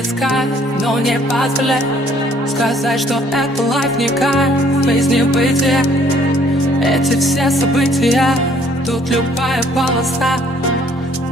искать, но не позволять Сказать, что это лайф не кайф из небытия Эти все события, тут любая полоса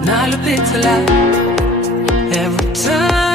на любителя. Every time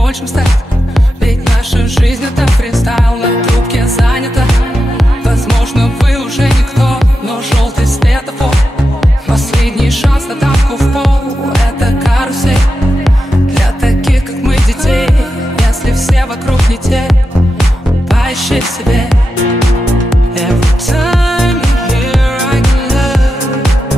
большим стать Ведь наша жизнь это фристайл, на трубке занята. Возможно, вы